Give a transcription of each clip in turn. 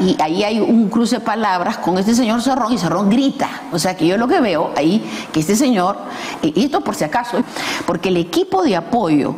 Y ahí hay un cruce de palabras con este señor Cerrón y Cerrón grita. O sea que yo lo que veo ahí, que este señor, y esto por si acaso, porque el equipo de apoyo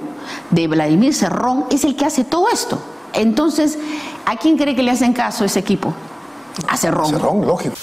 de Vladimir Cerrón es el que hace todo esto. Entonces, ¿a quién cree que le hacen caso ese equipo? A Cerrón. Cerrón, lógico.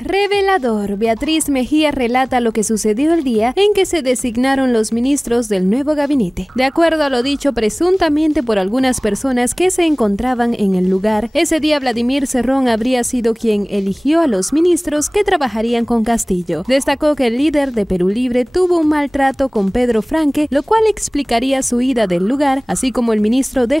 Revelador, Beatriz Mejía relata lo que sucedió el día en que se designaron los ministros del nuevo gabinete. De acuerdo a lo dicho presuntamente por algunas personas que se encontraban en el lugar, ese día Vladimir Cerrón habría sido quien eligió a los ministros que trabajarían con Castillo. Destacó que el líder de Perú Libre tuvo un maltrato con Pedro Franque, lo cual explicaría su ida del lugar, así como el ministro de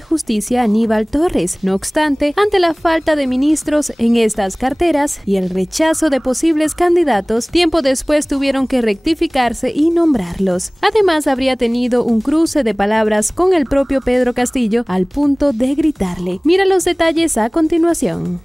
Justicia Aníbal Torres. No obstante, ante la falta de ministros en estas carteras y el rechazo de posibles candidatos, tiempo después tuvieron que rectificarse y nombrarlos. Además, habría tenido un cruce de palabras con el propio Pedro Castillo al punto de gritarle. Mira los detalles a continuación.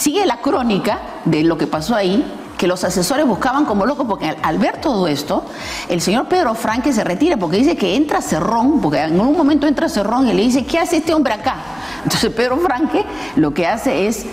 Sigue la crónica de lo que pasó ahí que los asesores buscaban como locos, porque al, ver todo esto, el señor Pedro Franque se retira porque dice que entra Cerrón, porque en un momento entra Cerrón y le dice, ¿qué hace este hombre acá? Entonces Pedro Franque lo que hace es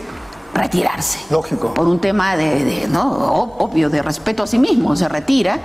retirarse. Lógico. Por un tema de, ¿no? obvio, de respeto a sí mismo, se retira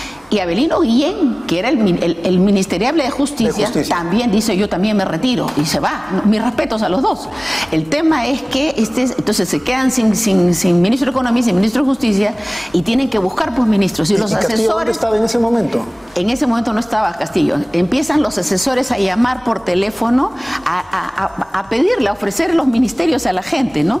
y Abelino Guillén, que era el, el, ministeriable de justicia, también dice yo también me retiro y se va. Mis respetos a los dos. El tema es que este, entonces se quedan sin, sin, ministro de Economía, sin ministro de Justicia y tienen que buscar pues ministros. Y, los asesores. estaba en ese mommomento? En ese momento no estaba Castillo. Empiezan los asesores a llamar por teléfono a, pedirle, a ofrecer los ministerios a la gente, ¿no?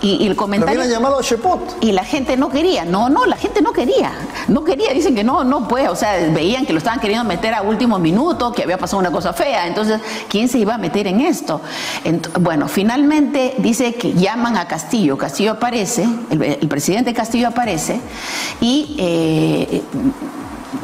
Y, el comentario. habían llamado a Shepot. Y la gente no quería. No, no, la gente no quería. No quería. Dicen que no, no pues, o sea, veían que lo estaban queriendo meter a último minuto, que había pasado una cosa fea, entonces, ¿quién se iba a meter en esto? bueno, finalmente dice que llaman a Castillo, Castillo aparece, el, presidente Castillo aparece y... Eh,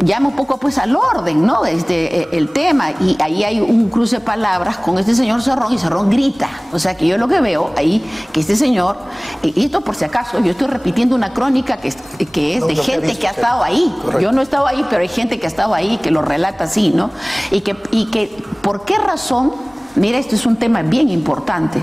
llama un poco pues al orden, ¿no? Este, eh, el tema, y ahí hay un cruce de palabras con este señor Cerrón y Cerrón grita. O sea que yo lo que veo ahí, que este señor, y esto por si acaso, yo estoy repitiendo una crónica que, que es de gente que ha estado ahí. Yo no he estado ahí, pero hay gente que ha estado ahí que lo relata así, ¿no? Y que, y que ¿por qué razón? Mira, esto es un tema bien importante,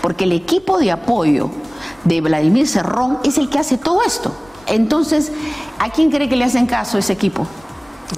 porque el equipo de apoyo de Vladimir Cerrón es el que hace todo esto. Entonces, ¿a quién cree que le hacen caso ese equipo?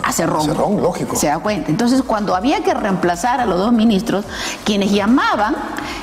A Cerrón. Cerrón, lógico. Se da cuenta. Entonces, cuando había que reemplazar a los dos ministros, quienes llamaban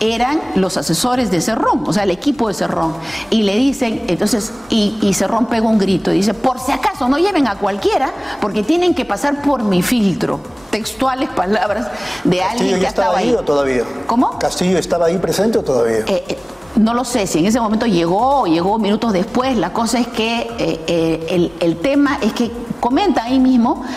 eran los asesores de Cerrón, o sea, el equipo de Cerrón. Y le dicen, entonces, y, Cerrón pega un grito y dice, por si acaso, no lleven a cualquiera, porque tienen que pasar por mi filtro. Textuales palabras de alguien que estaba ahí. o todavía? ¿Cómo? ¿Castillo estaba ahí presente o todavía? Eh, eh, no lo sé si en ese momento llegó o llegó minutos después. La cosa es que eh, eh, el, tema es que comenta ahí mismo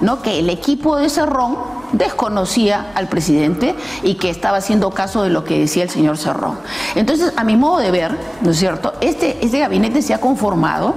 ¿no? que el equipo de Cerrón desconocía al presidente y que estaba haciendo caso de lo que decía el señor Cerrón. Entonces, a mi modo de ver, ¿no es cierto? Este, este gabinete se ha conformado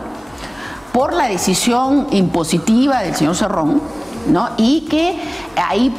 por la decisión impositiva del señor Cerrón, ¿no? Y que ahí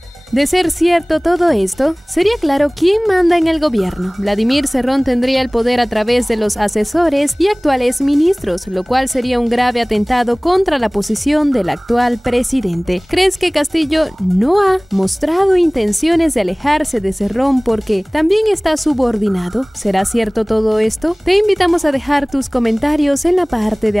de ser cierto todo esto, sería claro quién manda en el gobierno. Vladimir Cerrón tendría el poder a través de los asesores y actuales ministros, lo cual sería un grave atentado contra la posición del actual presidente. ¿Crees que Castillo no ha mostrado intenciones de alejarse de Cerrón porque también está subordinado? ¿Será cierto todo esto? Te invitamos a dejar tus comentarios en la parte de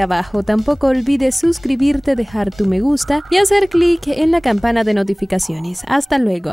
abajo. Tampoco olvides suscribirte, dejar tu me gusta y hacer clic en la campana de notificaciones. Hasta luego.